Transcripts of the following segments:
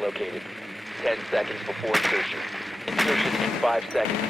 Located. 10 seconds before insertion. Insertion in 5 seconds.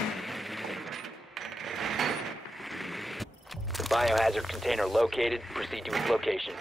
The biohazard container located. Proceed to its location.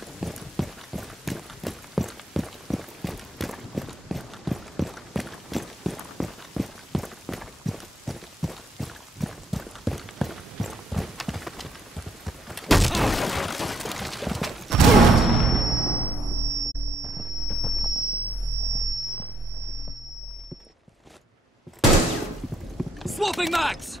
Swapping max!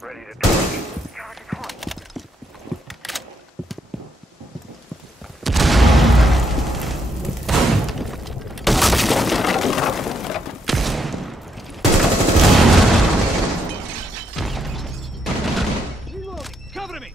Ready to charge. Charge at point. Reloading! Cover me!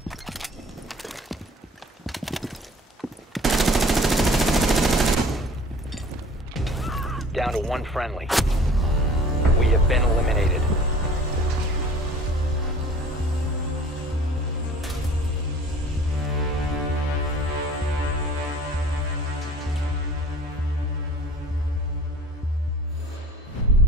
Down to one friendly.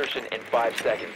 Insertion in five seconds.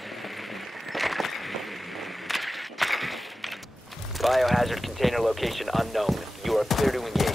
Biohazard container location unknown. You are clear to engage.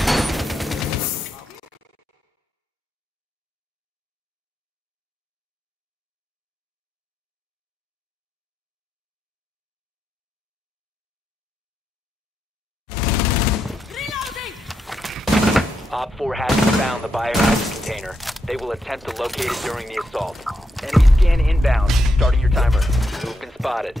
OPFOR has found the biohazard container. They will attempt to locate it during the assault. Enemy scan inbound. Starting your timer. Who've been spotted?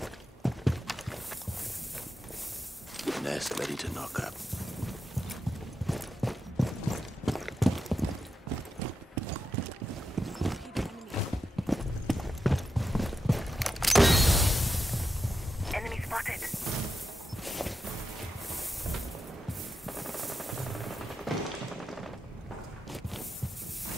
Nest ready to knock up.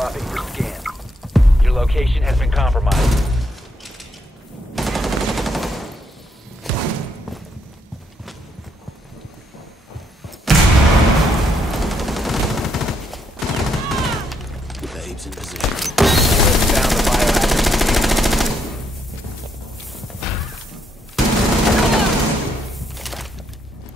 dropping for scan. Your location has been compromised.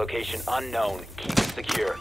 Location unknown. Keep it secure.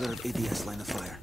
Of ADS line of fire.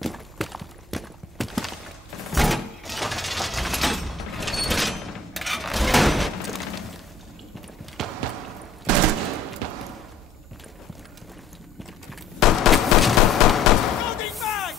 Loading mag!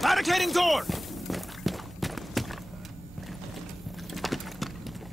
Barricading door!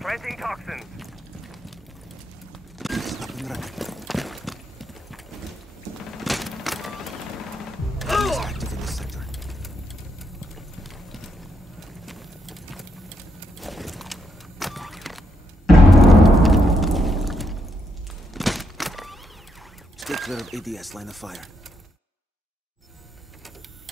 Planting toxins. Up and running. Enemies active in this sector. Stay ADS line of fire.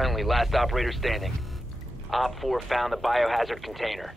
Friendly, last operator standing. OPFOR found the biohazard container.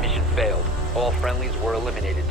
Mission failed. All friendlies were eliminated.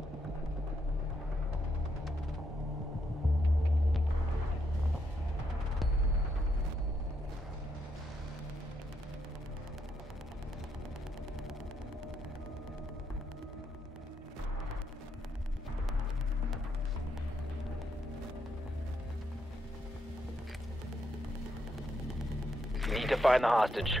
Need to find the hostage.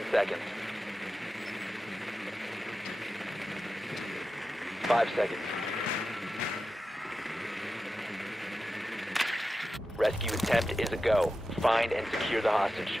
Ten seconds. Five seconds. Rescue attempt is a go. Find and secure the hostage.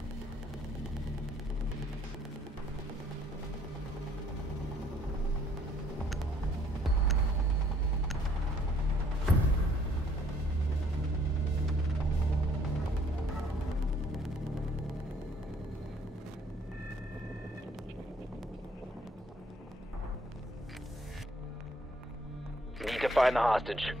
The hostage.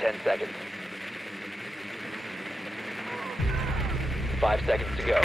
10 seconds. Five seconds to go.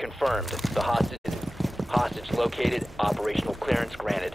Confirmed. The hostage hostage located. Operational clearance granted.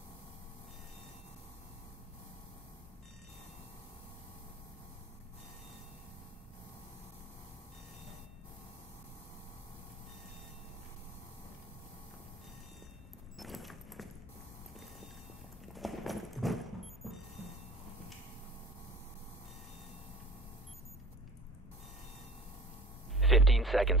15 seconds.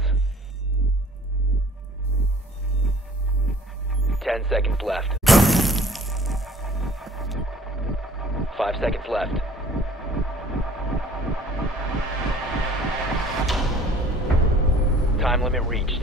10 seconds left. 5 seconds left. Time limit reached.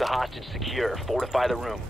the hostage secure. Fortify the room.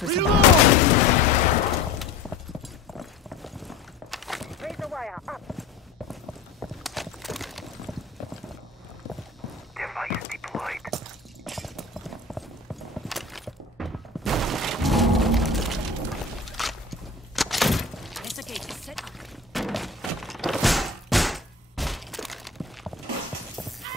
Hunter's Reload!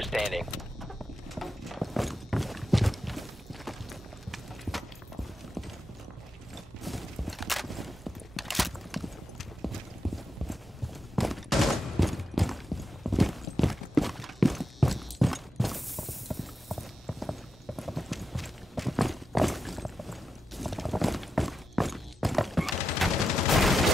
Operator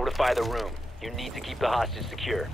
Fortify the room. You need to keep the hostage secure.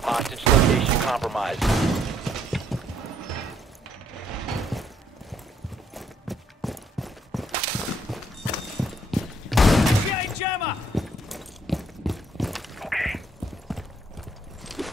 Hostage location compromised. GA jammer! Okay.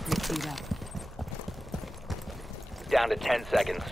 Retreat up. Down to 10 seconds.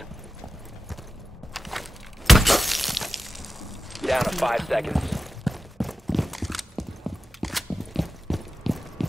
Down to 5 seconds.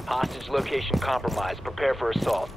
Hostage location compromised. Prepare for assault.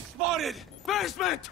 Spotted! Basement!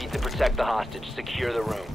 Need to protect the hostage. Secure the room.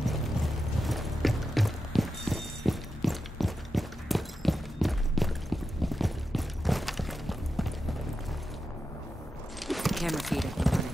Camera feed up and running.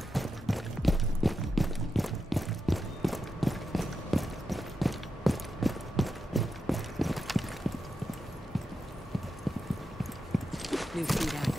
New feed active.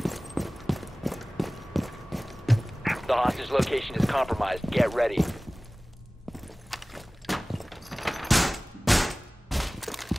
The hostage location is compromised. Get ready.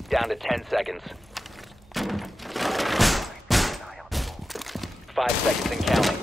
Down to 10 seconds. Five seconds and counting.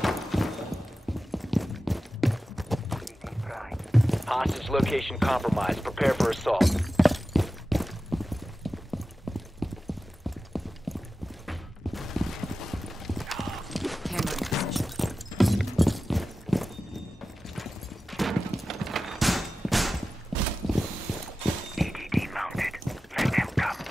Hostage location compromised. Prepare for assault.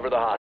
cover the hot.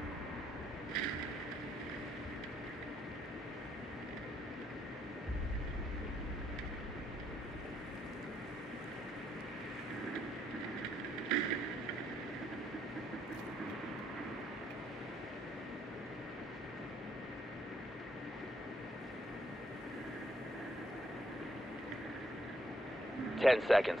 10 seconds.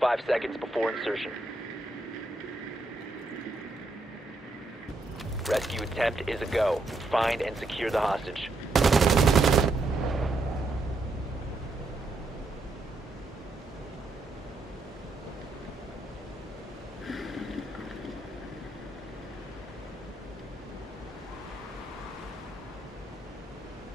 Five seconds before insertion. Rescue attempt is a go. Find and secure the hostage.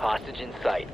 Hostage in sight.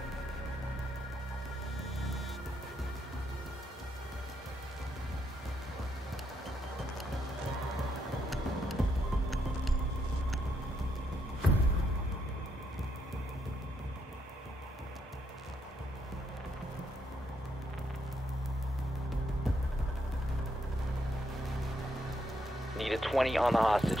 20 on the hostage.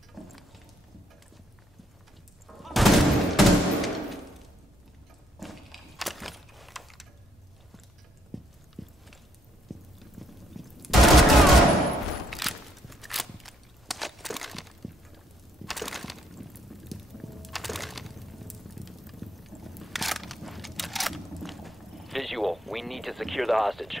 Visual. We need to secure the hostage.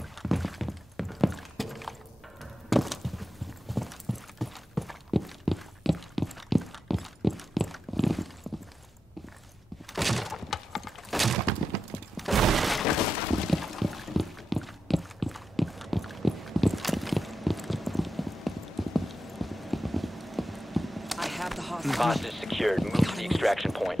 Secured. Move to the extraction point.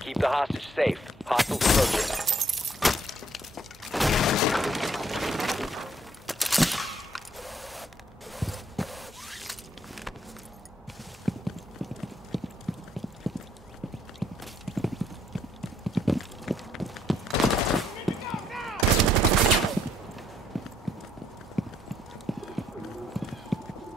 Keep the hostage safe. Hostiles approaching.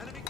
Enemy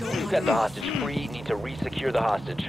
You set the hostage free. Need to re-secure the hostage.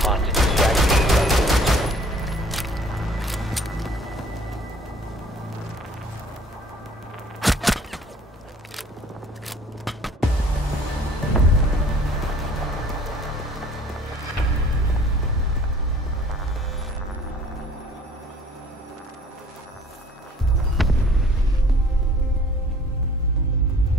Hostage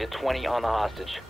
A 20 on the hostage.